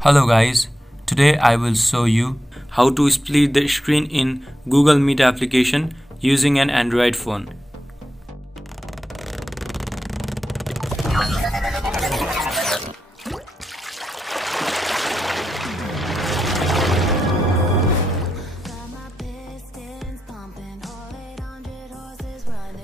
Hello guys, today I will show you how to split the screen in Google Meet application using an Android phone.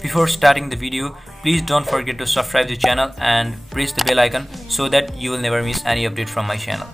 Before starting the video, please don't forget to subscribe the channel and press the bell icon so that you will never miss any update from my channel.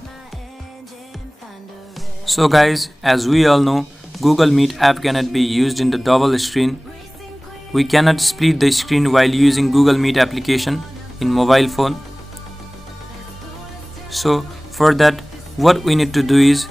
So guys, as we all know, Google Meet app cannot be used in the double screen. We cannot split the screen while using Google Meet application in mobile phone. So for that, what we need to do is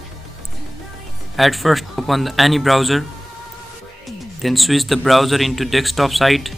at first open the any browser then switch the browser into desktop site.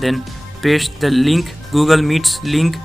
Then paste the link google meets link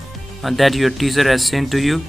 uh, that your teacher has sent to you.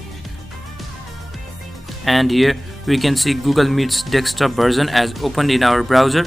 And here we can see google meets desktop version as opened in our browser.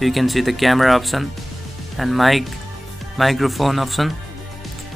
You can see the camera option and mic microphone option.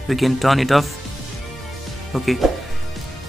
We can turn it off. Okay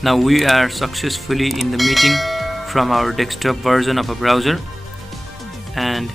now we are successfully in the meeting from our desktop version of a browser. And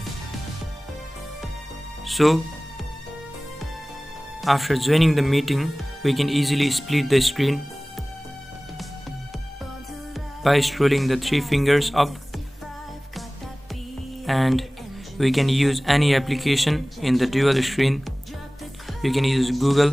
so after joining the meeting we can easily split the screen by scrolling the three fingers up. And we can use any application in the dual screen. You can use Google.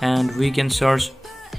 And we can search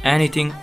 anything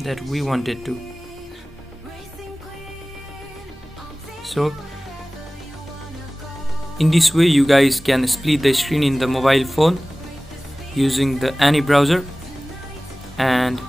that we wanted to. So in this way you guys can split the screen in the mobile phone using the any browser. And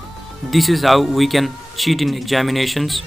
this is how we can cheat in examinations.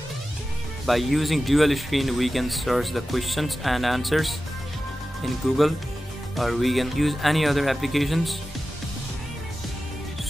By using dual screen we can search the questions and answers in Google or we can use any other applications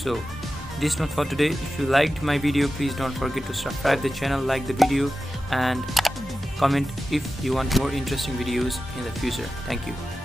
so this not for today. If you liked my video please don't forget to subscribe the channel like the video and comment if you want more interesting videos in the future. Thank you